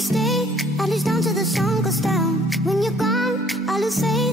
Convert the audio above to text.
you stay, at least down till the sun goes down. When you're gone, I lose faith.